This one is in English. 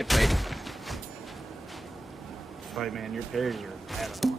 Hit bait. Sorry, man. Your parries are.